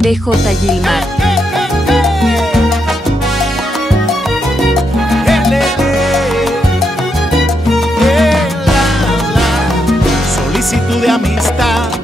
de J. Gilmar. Solicitud de amistad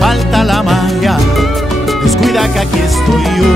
falta la magia, descuida que aquí estoy yo.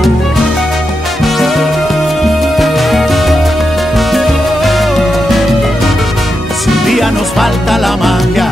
Si un día nos falta la magia.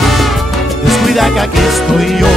Descuida que aquí estoy yo.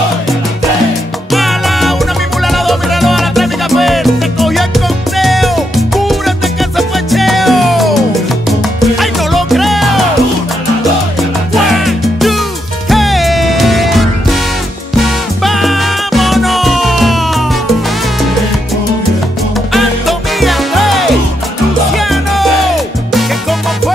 glory.